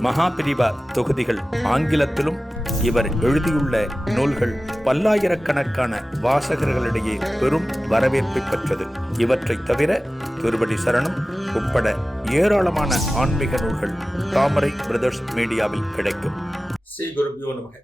மகாபிரிவா தொகுதிகள் ஆங்கிலத்திலும் இவர் எழுதியுள்ள நூல்கள் பல்லாயிரக்கணக்கான வாசகர்களிடையே பெரும் வரவேற்பை பெற்றது. இவற்றைத் தவிர திருவடி சரணம் உட்பட ஏராளமான ஆன்மீக நூல்கள் தாமரை பிரதர்ஸ் மீடியாவில் கிடைக்கும். ஸ்ரீ குருபியோ நமக.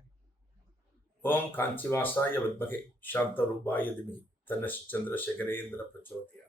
ஓம் காஞ்சிவாசாய வித்மகே. சாந்த ரூபாய திமி தன்னஸ் சந்திரசேகரேந்திர பிரச்சோதியா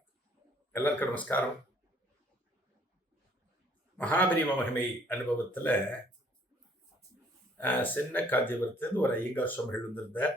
எல்லாருக்கும் நமஸ்காரம். மகாபரிம மகிமை அனுபவத்தில் சின்ன காஞ்சிபுரத்துலேருந்து ஒரு ஐயங்கார் சுவாமிகள் வந்திருந்தார்.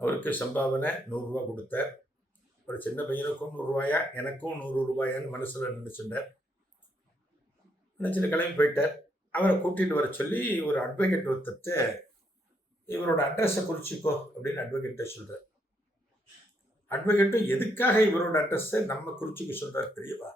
அவருக்கு சம்பாவனை நூறுரூவா கொடுத்தார். ஒரு சின்ன பையனுக்கும் நூறுரூவாயா எனக்கும் நூறு ரூபாயான்னு மனசில் நினச்சிட்டார். நினச்சிட்டு கிளம்பி போயிட்டார். அவரை கூட்டிகிட்டு வர சொல்லி ஒரு அட்வொகேட் ஒருத்தட்டு இவரோட அட்ரஸை குறிச்சிக்கோ அப்படின்னு அட்வொகேட்டை சொல்கிறார் அட்வொகேட்டும் எதுக்காக இவரோட அட்ரஸை நம்ம குறிச்சிக்க சொல்கிறார் தெரியவா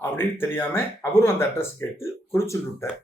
அப்படின்னு தெரியாமல் அவரும் அந்த அட்ரஸ் கேட்டு குறிச்சு விட்டார்.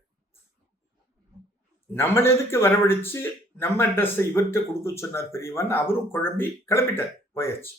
நம்மள எதுக்கு வரவழைச்சு நம்ம அட்ரஸை இவர்கிட்ட கொடுக்க சொன்னார் பெரியவன்? அவரும் குழம்பி கிளம்பிட்டார் போயாச்சு.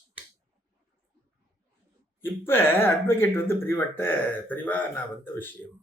இப்ப அட்வொகேட் வந்து பெரியவாட்ட பெரியவா நான் வந்த விஷயம்.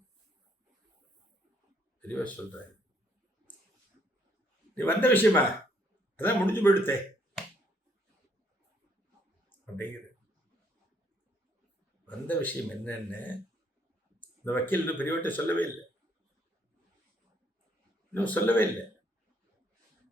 பெரியவா சொல்றேன் நீ வந்த விஷயமா? அதான் முடிஞ்சு போயிடுத்தே. அப்படிங்கிறது வந்த விஷயம் என்னன்னு இந்த வக்கீல் இன்னும் பெரியவர்கிட்ட சொல்லவே இல்லை. இன்னும் சொல்லவே இல்லை.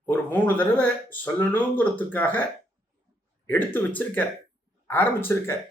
ஒரு மூணு தடவை சொல்லணுங்கிறதுக்காக எடுத்து வச்சிருக்கார் ஆரம்பிச்சிருக்கார்.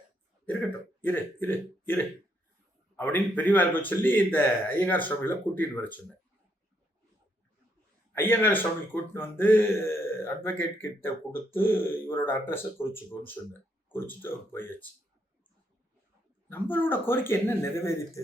இருக்கட்டும் இரு இரு இரு. அப்படின்னு பெரியவாருக்கு சொல்லி இந்த ஐயங்கார் சுவாமிகளை கூட்டிகிட்டு வர சொன்னேன் ஐயங்கார சுவாமி கூட்டின்னு வந்து அட்வொகேட் கிட்ட கொடுத்து இவரோட அட்ரஸை குறிச்சிக்கோன்னு சொன்னேன் குறிச்சிட்டு அவர் போயாச்சு. நம்மளோட கோரிக்கை என்ன நிறைவேறித்து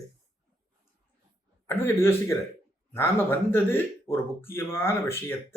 அட்வொகேட் யோசிக்கிறார். நாம் வந்தது ஒரு முக்கியமான விஷயத்த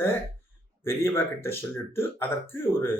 பெரியவா கிட்ட சொல்லிட்டு அதற்கு ஒரு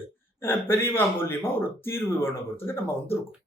பெரியவா மூலியமாக ஒரு தீர்வு வேணுங்கிறதுக்கு நம்ம வந்திருக்கோம்.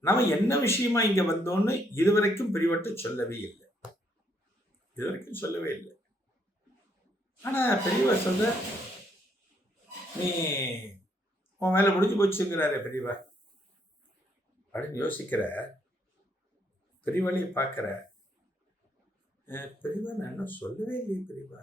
நம்ம என்ன விஷயமா இங்கே வந்தோம்னு இதுவரைக்கும் பெரியவட்ட சொல்லவே இல்லை. இதுவரைக்கும் சொல்லவே இல்லை. ஆனால் பெரியவா சொல்ற நீ உன் வேலை முடிஞ்சு போச்சுங்கிறாரு பெரியவா. அப்படின்னு யோசிக்கிற பெரியவாளையும் பார்க்குற பெரியவா நான் இன்னும் சொல்லவே இல்லையே பெரியவா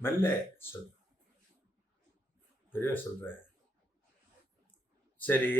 மெல்ல சொல். பெரியவா சொல்ற. சரி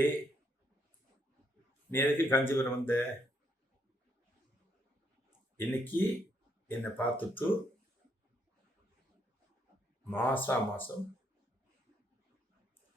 நீ எதுக்கு காஞ்சிபுரம் வந்த? இன்னைக்கு என்னை பார்த்துட்டு மாசா மாசம்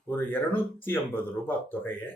ஒரு இருநூத்தி ஐம்பது ரூபாய் தொகையை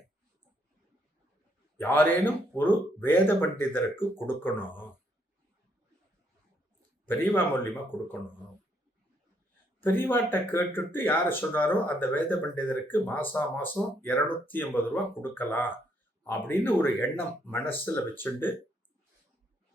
யாரேனும் ஒரு வேத பண்டிதருக்கு கொடுக்கணும். பெரியவா மூலியமா கொடுக்கணும். பெரியவாட்ட கேட்டுட்டு யாரை சொல்றாரோ அந்த வேத பண்டிதருக்கு மாசா மாசம் இருநூத்தி ஐம்பது ரூபா கொடுக்கலாம் அப்படின்னு ஒரு எண்ணம் மனசுல வச்சுண்டு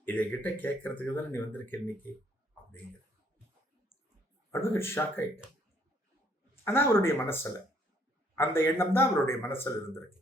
இதை கிட்ட கேட்கறதுக்கு தானே நீ வந்திருக்க இன்னைக்கு? அப்படிங்கிற. அட்வொகேட் ஷாக் ஆயிட்டேன் அதான் அவருடைய மனசுல அந்த எண்ணம் தான் அவருடைய மனசுல இருந்திருக்கு.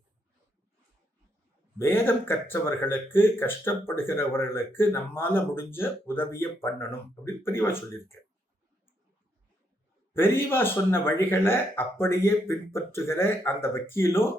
வேதம் கற்றவர்களுக்கு கஷ்டப்படுகிறவர்களுக்கு நம்மால முடிஞ்ச உதவியை பண்ணணும் அப்படின்னு பெரியவா சொல்லியிருக்க பெரியவா சொன்ன வழிகளை அப்படியே பின்பற்றுகிற அந்த வக்கீலும்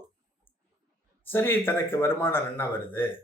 சரி தனக்கு வருமானம் என்ன வருது?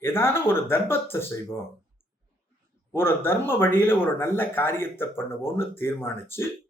ஏதான ஒரு தர்மத்தை செய்வோம். ஒரு தர்ம வழியில ஒரு நல்ல காரியத்தை பண்ணுவோம்னு தீர்மானிச்சு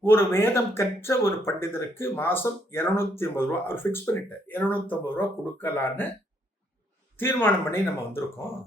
ஒரு வேதம் கற்ற ஒரு பண்டிதருக்கு மாசம் இருநூத்தி ஐம்பது ரூபா அவர் ஃபிக்ஸ் பண்ணிட்டார். இருநூத்தி ஐம்பது ரூபா கொடுக்கலான்னு தீர்மானம் பண்ணி நம்ம வந்திருக்கோம்.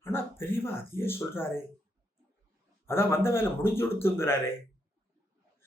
ஆனா பெரியவா அதையே சொல்றாரே. அதான் வந்த வேலை முடிஞ்சு கொடுத்துங்கிறாரே.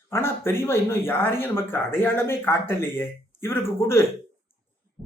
ஆனா பெரியவா இன்னும் யாரையும் நமக்கு அடையாளமே காட்டலையே. இவருக்கு கொடு.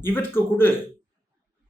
இவருக்கு கொடு.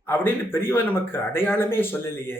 அப்படின்னு பெரியவா நமக்கு அடையாளமே சொல்லலையே.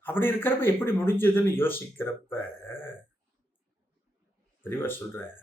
அப்படி இருக்கிறப்ப எப்படி முடிஞ்சதுன்னு யோசிக்கிறப்ப தெளிவாக சொல்கிறேன்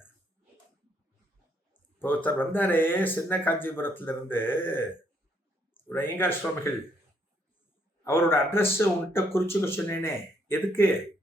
இப்போ ஒருத்தர் வந்தாரே சின்ன காஞ்சிபுரத்துலேருந்து ஒரு ஐயங்கார் சுவாமிகள். அவரோட அட்ரஸ் உன்கிட்ட குறிச்சுக்க சொன்னேனே. எதுக்கு?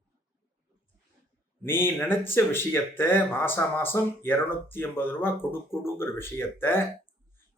நீ நினைச்ச விஷயத்த மாசா மாசம் இருநூத்தி ஐம்பது ரூபா கொடு கொடுங்கிற விஷயத்த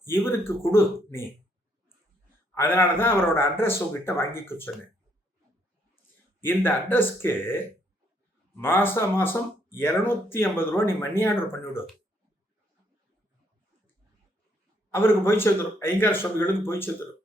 இவருக்கு கொடு நீ. அதனால தான் அவரோட அட்ரஸ் உங்ககிட்ட வாங்கிக்க சொன்னேன். இந்த அட்ரஸ்க்கு மாசம் மாசம் இருநூத்தி ஐம்பது ரூபா நீ மணி ஆர்டர் பண்ணிவிடு. அவருக்கு போய் சேர்ந்துடும் ஐங்கார சுவாமிகளுக்கு போய் சேர்ந்துடும்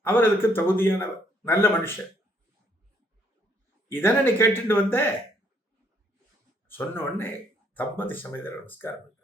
அவர் அதுக்கு தகுதியானவர். நல்ல மனுஷன். இதானே நீ கேட்டுட்டு வந்த? சொன்ன உடனே தம்பதி சமேதர் நமஸ்காரம்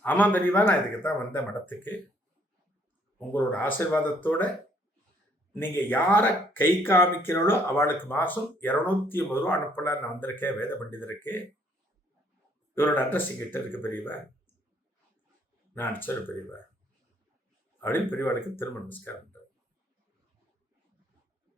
ஆமாம் ஆமா பெரியவா நான் இதுக்கு தான் வந்த மடத்துக்கு. உங்களோட ஆசீர்வாதத்தோட நீங்க யார கை காமிக்கிறீங்களோ அவளுக்கு மாசம் இருநூத்தி ஐம்பது ரூபா அனுப்பலாம் நான் வந்திருக்கேன் வேத பண்டிதருக்கு. இவரோட அட்ரஸ் கிட்ட இருக்கு பெரியவா. நான் அனுப்பிச்சிட பெரியவா. அப்படின்னு பெரியவாளுக்கு திரும்ப நமஸ்காரம் பண்றார்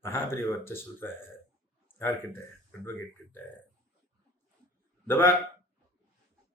மகாபெரியவர்கிட்ட சொல்ற யார்கிட்ட? அட்வொகேட் கிட்ட. இந்த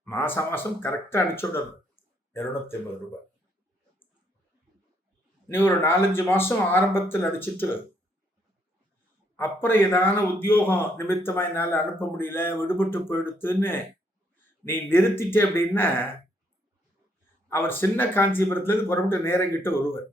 மாசம் மாசம் கரெக்டாக அனுப்பிச்சு விடணும். இரநூத்தி ஐம்பது ரூபாய். நீ ஒரு நாலஞ்சு மாசம் ஆரம்பத்தில் அடிச்சிட்டு அப்புறம் ஏதான உத்தியோகம் நிமித்தமா என்னால் அனுப்ப முடியல விடுபட்டு போயிடுத்துன்னு நீ நிறுத்திட்டே அப்படின்னா அவர் சின்ன காஞ்சிபுரத்துலேருந்து புறப்பட்டு நேரம் கிட்ட வருவார்.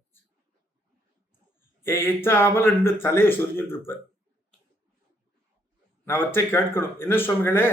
ஏ எத்தாமல் என்று தலையை சொரிஞ்சுட்டு இருப்பார். நான் அவற்றை கேட்கணும் என்ன சுவாமிகளே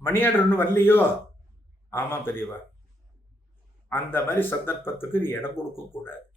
மணியாடர் ஒன்று வரலையோ? ஆமாம் பெரியவா. அந்த மாதிரி சந்தர்ப்பத்துக்கு நீ இடம் கொடுக்கக்கூடாது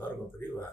பாருங்க பெரியவா.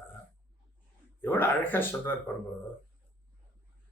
எவ்வளோ அழகாக சொல்கிறார் பாருங்க.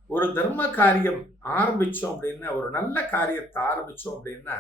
ஒரு தர்ம காரியம் ஆரம்பித்தோம் அப்படின்னா ஒரு நல்ல காரியத்தை ஆரம்பித்தோம் அப்படின்னா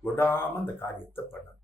விடாமல் அந்த காரியத்தை பண்ணணும்.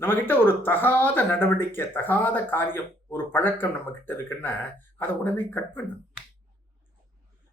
நம்ம ஒரு தகாத நடவடிக்கை தகாத காரியம் ஒரு பழக்கம் நம்ம இருக்குன்னா அதை உடனே கட் பண்ணணும்.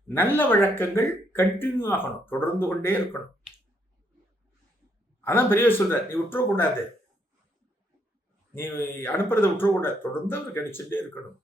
நல்ல வழக்கங்கள் கண்டினியூ ஆகணும் தொடர்ந்து கொண்டே இருக்கணும். அதான் பெரிய சொல்ற நீ விட்டுறக்கூடாது. நீ அனுப்புறதை விட்டுறக்கூடாது தொடர்ந்து அவர் கணிச்சுட்டே இருக்கணும்.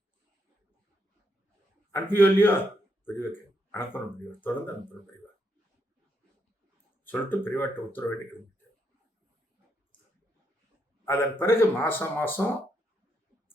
அனுப்பியோ இல்லையோ? பெரியவா அனுப்பணும் பெரியவா தொடர்ந்து அனுப்பணும் பெரியவா சொல்லிட்டு பெரியவாட்ட உத்தரவு கிளம்பிட்டார் அதன் பிறகு மாசம் மாசம்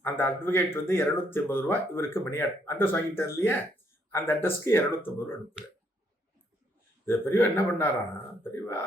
அந்த அட்வொகேட் வந்து இரநூத்தி ஐம்பது ரூபா இவருக்கு மணி அட்ரஸ் வாங்கிட்டார் இல்லையா? அந்த அட்ரஸ்க்கு இரநூத்தி ஐம்பது ரூபா அனுப்புறாரு இது பெரியவா என்ன பண்ணாராம்? பெரியவா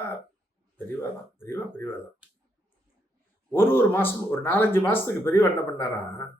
பெரியவா தான். பெரியவா பெரியவா தான். ஒரு ஒரு மாதம் ஒரு நாலஞ்சு மாதத்துக்கு பெரியவா என்ன பண்ணாராம்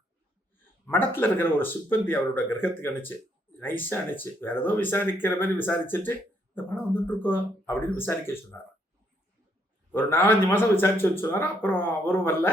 மடத்தில் இருக்கிற ஒரு சிப்பந்தி அவரோட கிரகத்துக்கு அனுச்சு நைஸாக அனுச்சு வேற ஏதோ விசாரிக்கிற மாதிரி விசாரிச்சுட்டு இந்த பணம் வந்துட்டு இருக்கோம் அப்படின்னு விசாரிக்க சொன்னாராம். ஒரு நாலஞ்சு மாதம் விசாரிச்சு சொன்னாராம் அப்புறம் அவரும் வரல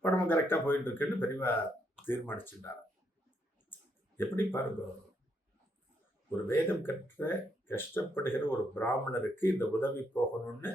பணமும் கரெக்டாக போயிட்டு இருக்குன்னு பெரியவா தீர்மானிச்சுட்டாராம். எப்படி பாருங்க ஒரு வேதம் கற்ற கஷ்டப்படுகிற ஒரு பிராமணருக்கு இந்த உதவி போகணும்னு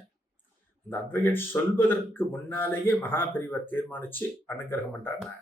அந்த அட்வொகேட் சொல்வதற்கு முன்னாலேயே மகாபிரிவை தீர்மானிச்சு அனுகிரகம் பண்றாருன்னா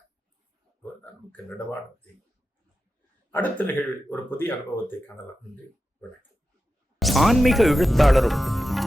நமக்கு நடவான அடுத்த நிகழ்வில் ஒரு புதிய அனுபவத்தை காணலாம். நன்றி. வணக்கம். ஆன்மீக எழுத்தாளரும்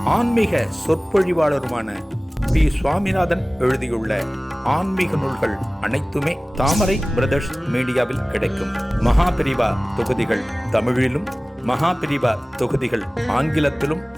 ஆன்மீக சொற்பொழிவாளருமான பி. சுவாமிநாதன் எழுதியுள்ள ஆன்மீக நூல்கள் அனைத்துமே தாமரை பிரதர்ஸ் மீடியாவில் கிடைக்கும். மகாபிரிவா தொகுதிகள் தமிழிலும் மகாபிரிவா தொகுதிகள் ஆங்கிலத்திலும்